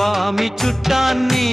స్వామి చుట్టాన్ని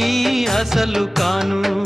అసలు కాను.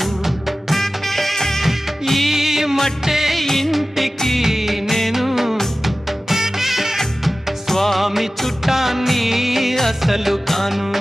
ఈ మట్టే ఇంటికి నేను. స్వామి చుట్టాన్ని అసలు కాను.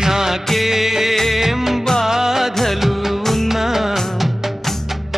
నాకేం బాధలు ఉన్నా.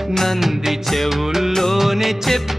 నంది చెవుల్లోనే చెప్పి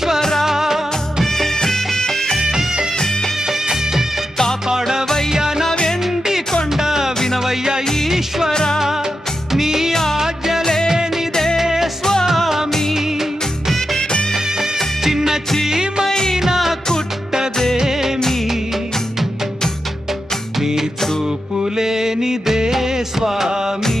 ఈ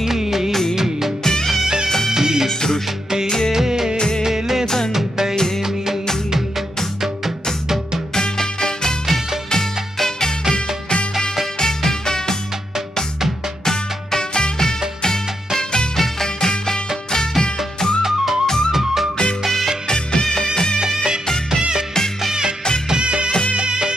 సృష్టి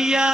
ஐயா